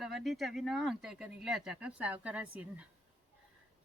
สวัสดีจ้าพี่น้องเจอกันอีกแล้วจากกับสาวกระสินธุ์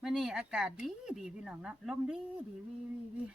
มื่อนี้อากาศดีดีพี่น้องเนาะลมดีดีวิววิววิ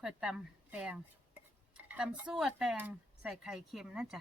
ค่อยตำแตงตำซั่วแตงใส่ไข่เค็มนะจ๊ะ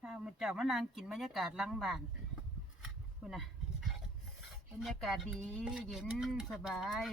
พามาเจ้ามานางกินบรรยากาศลังบ้านคุณนะบรรยากาศดีเย็นสบาย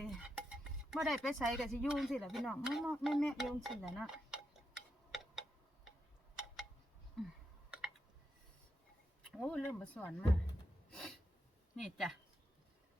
เมื่อได้ไปใส่กับสิยุ่งสิล่ะพี่น้องแม่แม่แม่ยุ่งสิล่ะเนาะ โอ้เริ่มมาสอนมา นี่จ้ะ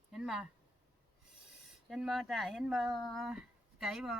เห็นมาเห็นมาจ้ะ เห็นมาไก่บอ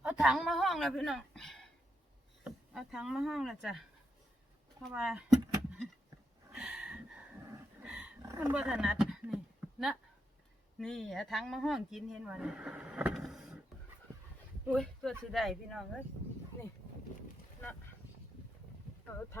เอาถังมาห้องแล้วพี่น้อง เอาถังมาห้องแล้วจ้ะ เพราะว่ามันบ่ถนัด นี่นะนี่เอาถังมาห้องกินเห็นวันอุ้ยตัวสิได้พี่น้องเอ้ย นี่นะ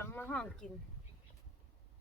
ขังมาห้องกิน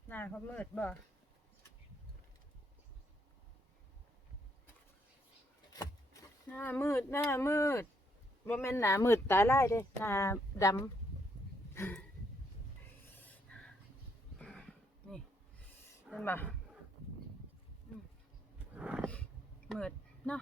หน้าเขามืดบ่หน้ามืดหน้ามืดว่าแม่นหน้ามืดตาลายเด้หน้าดำนี่เห็นบ่อืมมืดเนาะ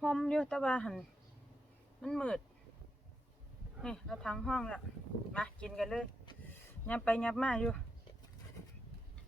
หอมอยู่แต่ว่าหันมันมืด นี่เราทั้งห้องแล้วมากินกันเลยยับไปยับมาอยู่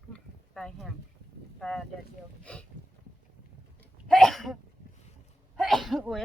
อืมปลาแห้งปลาเดียวเดียวเฮ้ยเฮ้ยโอ้ย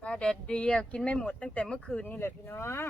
ปลาแดดเดียวกินไม่หมดตั้งแต่เมื่อคืนนี่เลยพี่น้อง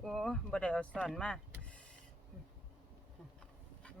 โอ้บ่ได้เอาสอนมาอื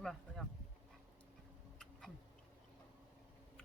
มมาพี่น้อง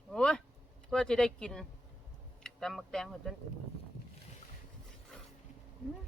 โอ้ยเพื่อที่ได้กิน ตำมักแตงหัวจนอืม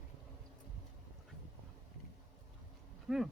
อืม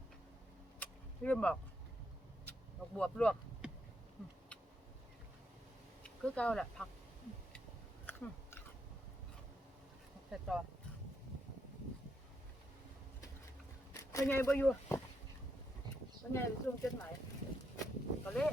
พี่บอกดอกบวบลวกอืมคือเก่าแหละผักใส่ต่อเป็นไงบ่อยู่เป็นไงไปส่งจดหมายก็เละ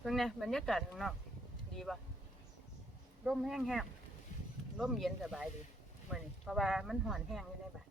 เป็นไงบรรยากาศข้างนอกดีป่ะ ร่มแห้งๆร่มเย็นสบายดีเมื่อนี้เพราะว่ามันห่อนแห้งอยู่ในบ้าน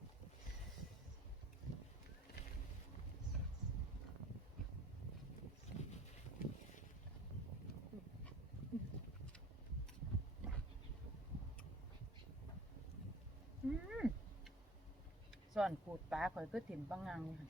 ส่วนขูดปลาข่อยก็ถิ่นปังงังนี่ค่ะ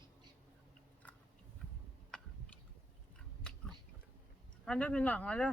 อันนี้เป็นหนังอันนี้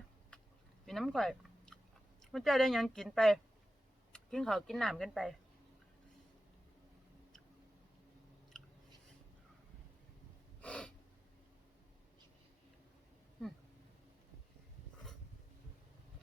เป็นน้ำข่อย มันเจะได้ยังกินไป กินข้าวกินน้ำกันไป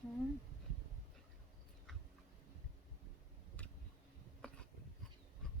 อืม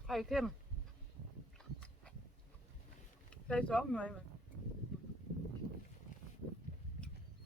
ไข่เค็มใส่สองหน่วยมัน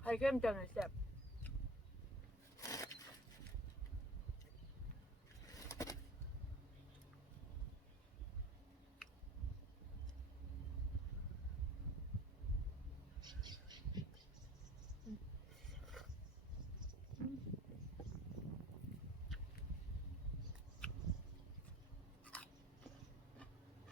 ไข่เค็มจังเลยแซ่บ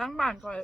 ล้างบ้านก่อน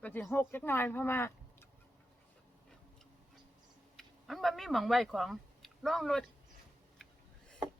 ก็สิหกจักหน่อยเพราะว่ามันบ่มีหมองไว้ของร่องรถ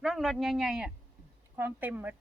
ร่องรถใหญ่ๆอะของเต็มหมด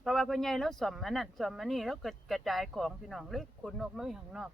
เพราะว่าพ่อใหญ่แล้วสอมอันนั้นสอมอันนี้แล้วก็กระจายของพี่น้องเลยขนนกไม่ข้างนอก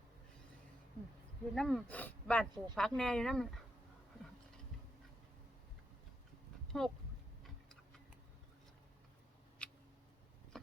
อยู่น้ำบ้านปลูกพักแน่อยู่น้ำหก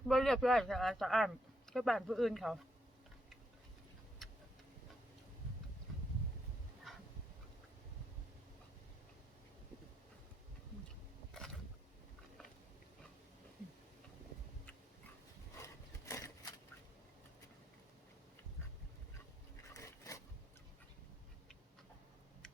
บ่เรียบร้อยสะอาดสะอาน ก็บ้านผู้อื่นเขา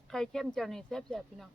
ไข่เข้มเจ้านี่แซ่บๆพี่น้อง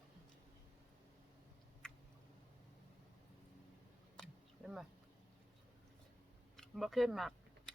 เห็นไหมบ่เข้มมาก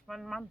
มันมัน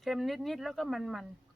เค็มนิดๆแล้วก็มันๆ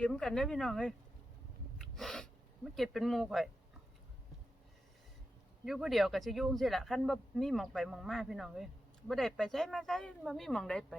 กิมกันได้พี่น้องเอ้ยไม่เก็บเป็นมูข่อยอยู่ผู้เดียวกับชิยุ่งสิละขั้นบ่มีมองไปมองมาพี่น้องเอ้ยบ่ได้ไปใช้มาใช้บ่มีมองได้ไป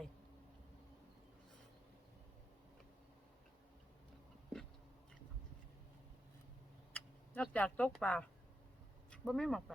นอกจากตกปลาบ่มีมองไป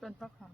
ต้นฟักหอม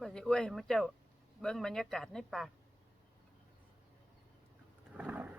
ก็สิอ้วยมาเจ้าเบิ่งบรรยากาศในป่า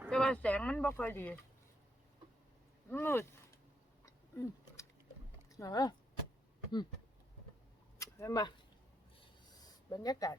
แต่ว่าแสงมันบ่ค่อยดีมืดเอออืมเห็นปะบรรยากาศ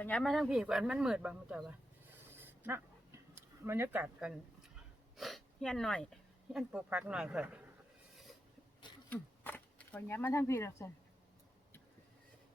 พอย้ายมาทั้งพี่กว่ามันมืดบางมาเจ้าปะนะบรรยากาศกันเฮียนหน่อยเฮียนปลูกผักหน่อยเถอะอืมพอย้ายมาทั้งพี่แล้วสิ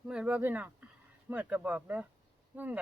เหมือนว่าพี่น้องเหมือนกระบอกเด้อนั่นได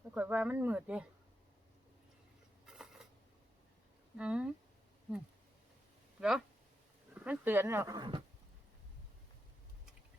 ปรากฏว่ามันเหมือดเด้อืมเดี๋ยวมันเตือนแล้ว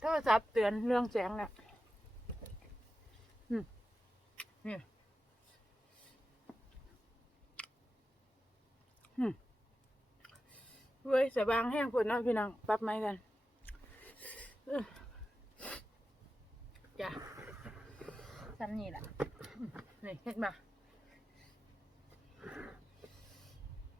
โทรศัพท์เตือนเรื่องแสงเนี่ย นี่อืมเว้ยสบางแห้งพุ่นเนาะพี่น้องปรับไม้กันเอ้อจ้ะซ้ำนี่แหละอืมนี่เห็นปะ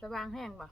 สว่างแห้งปะ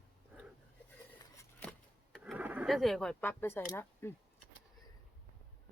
จะเสียข่อยปรับไปใส่เนาะอืม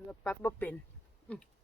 แล้วปรับบ่เป็นอืมนะ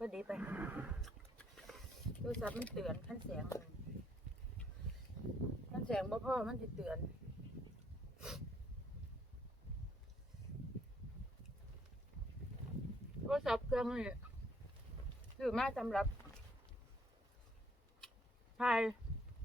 พอดีไปโทรศัพท์มันเตือนขั้นเสียงมันขั้นเสียงบ่พ่อมันจะเตือนโทรศัพท์เครื่องนี้คือมาสำหรับถ่าย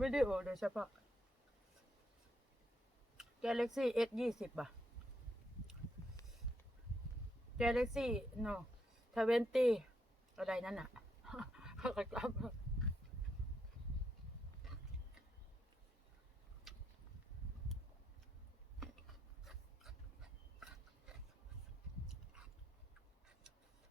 วิดีโอโดยเฉพาะ Galaxy S ยี่สิบอะ Galaxy no ทเวนตี้ อะไรนั่นอะเขาจำ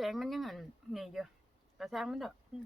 แสงมันยังอันนี่อยู่กระซังมันเถอะอืม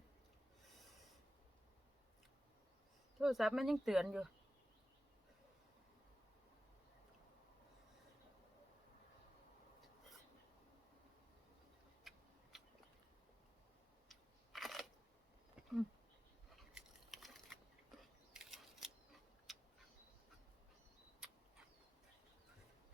โทรศัพท์มันยังเตือนอยู่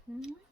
อืม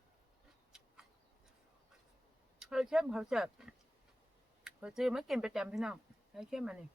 อืมเขาเข้มเขาเจ็บเขาซื้อไม่กินประจำพี่น้องเขาเข้มอันนี้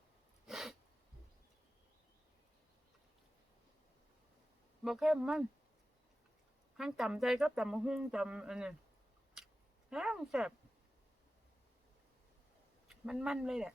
บอกเข้มมันทั้งจำใจก็จำหุ้งจำอันนี้แห้งแสบมันมันๆเลยแหละ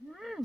อืม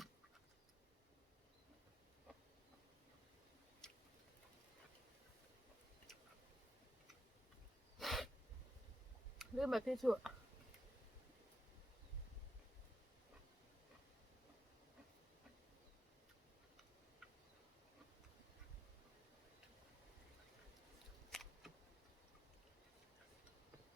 เรื่องแบบที่สุด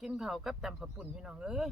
กินข้ากับตำผักปุ่นพี่น้องเอ้ย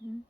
อืม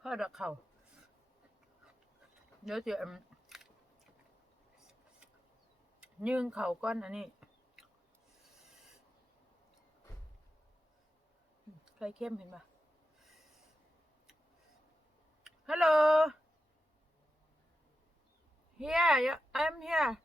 ข้าดอกเขาเดี๋ยวจะยืงเขาก้อนอันนี้ไข่เข้มเห็นปะฮัลโหล here yeah, I'm here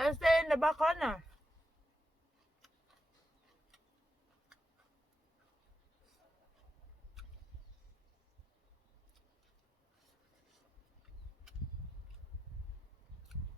I stay in the back corner.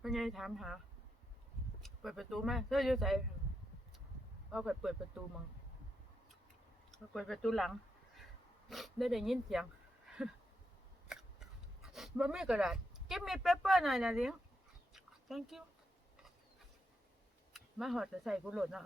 Bên đây thảm hả? เปิดประตูมาเธออยู่ใส่เอาไปเปิดประตูมังเอาเปิดประตูหลัง ได้ได้ยินเสียงบ่มีกระดาษ Give me paper หน่อยนะเลี้ยง Thank you มาหอดจะใส่กุหลดเนาะ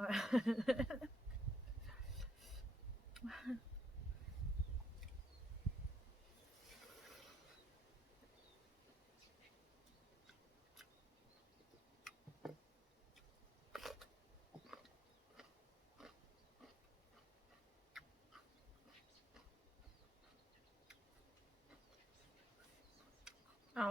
เอา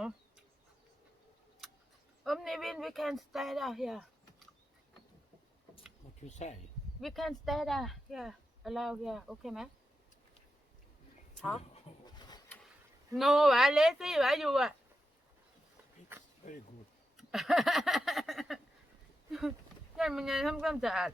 อมนี่วิน we can stay there here you say? we can stay there here allow here okay ไหมครับ no วะ lazy วะอยู่อะ It's very good. ยันมันยังทำความสะอาด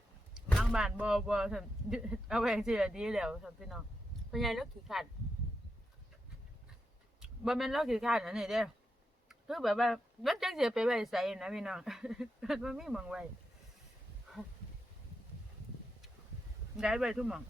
ล้างบ้านบอบอทำเอาแหวงเสียดีแล้วทำพี่น้อง ได้อคือแบบว่ายไปทุกหมอง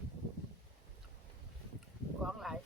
ของหลาย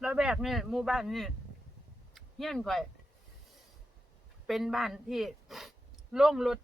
แล้วแบกเนี่ยหมู่บ้านนี่เฮี้ยนข่อย เป็นบ้านที่โล่งรถ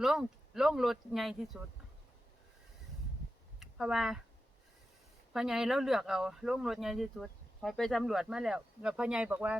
โล่งโล่งรถใหญ่ที่สุด เพราะว่าพ่อใหญ่เราเลือกเอาโล่งรถใหญ่ที่สุดพอไปสำรวจมาแล้วแล้วพ่อใหญ่บอกว่า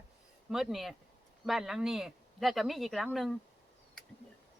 เมื่อเนี่ยบ้านหลังนี้ แล้วก็มีอีกหลังหนึ่ง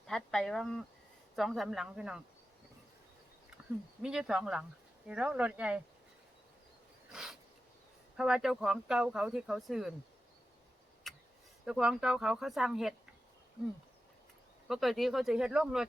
ทัดไปว่างสองสามหลังพี่น้อง มีอยู่สองหลังที่เรารถใหญ่เพราะว่าเจ้าของเก่าเขาที่เขาซื้อนเจ้าของเก่าเขาเขาสร้างเห็ดปกติเขาจะเห็ดล่งรถ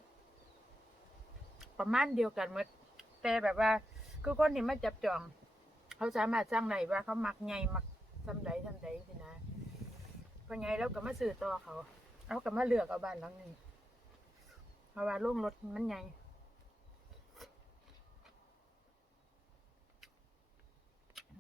ประมาณเดียวกันหมดแต่แบบว่า คือคนที่มาจับจอง เขาสามารถสร้างได้ว่าเขามักใหญ่มักทำใดทำใดสินะ พอไงแล้วก็มาสื่อต่อเขาเอาก็มาเลือกเอาบ้านหลังนี้เพราะว่าโล่งรถมันใหญ่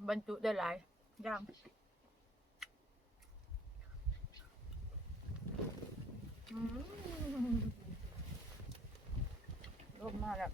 บรรจุได้หลายย่างลมมาแล้ว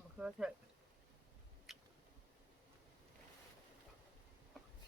มะเขือเ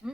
อื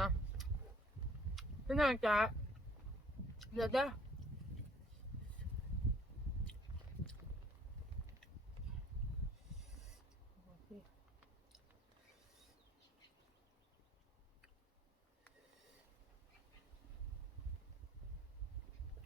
นะพี่น้องจ๋าเดี๋ยวเด้อ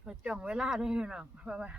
ไปจ้องเวลาด้วยพี่น้องเพราะว่า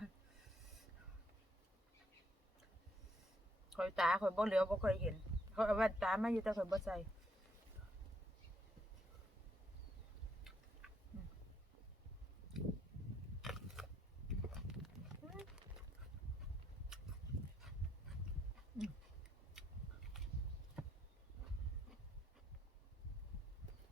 คอยตาคอยบ่เหลียวบ่คอยเห็นเขาเอาแว่นตามาอยู่แต่คอยบ่ใส่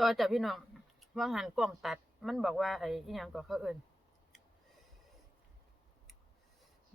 ต่อจากพี่น้องว่างหันกล้องตัด มันบอกว่าไอ้อีหยังก็เขาเอิน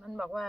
มันบอกว่า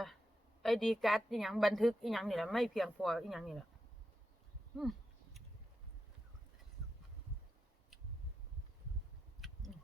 ไอ้ดีการ์ดอีหยังบันทึกอีหยังนี่แหละไม่เพียงพออีหยังนี่แหละอืมอืม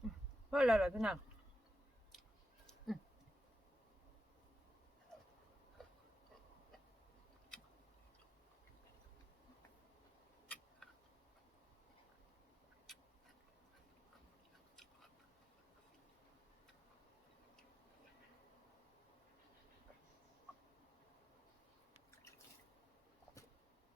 อืมเพราะอะไรล่ะพี่น้องอืม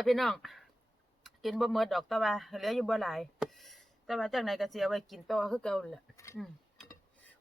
ะพี่น้อง กินบ่เมิดดอกต่ว่าเหลืออยู่บ่หลายต่ว่าจากไหนก็เสียไว้กินต่อคือเก่าแหละ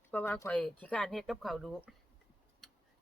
เพราะว่าข่อยที่การเฮ็ดกับเขาดู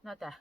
น่าจะ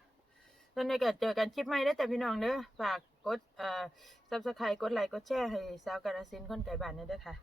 ตอนนี้ก็เจอกันคลิปใหม่ได้อจ้ะพี่น้องเด้อฝากกดเอ่อซับสไครต์กดไลค์กดแชร์ให้สาวกาลสินคนไก่บ้านเนี่ยด้ค่ะ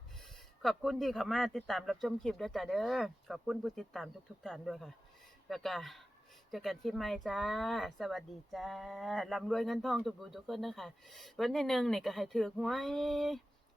ขอบคุณที่เข้ามาติดตามรับชมคลิปด้วยจ้ะเด้อขอบคุณผู้ติดตามทุกๆท่านด้วยค่ะ แล้วก็ จอกันคลิปใหม่จ้า สวัสดีจ้าลำรวยเงินทองทุกผู้ทุกคนนะคะ วันที่หนึ่งนี่ก็ให้ถือหวย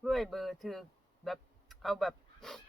รวยเบอร์ถือแบบเอาแบบ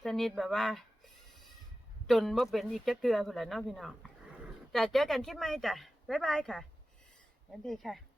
สนิทแบบว่า จนบ่เป็นอีกจักเทือคนละเนาะพี่น้องจ้ะเจอกันคลิปใหม่จ้ะบ๊ายบายค่ะสวัสดีค่ะ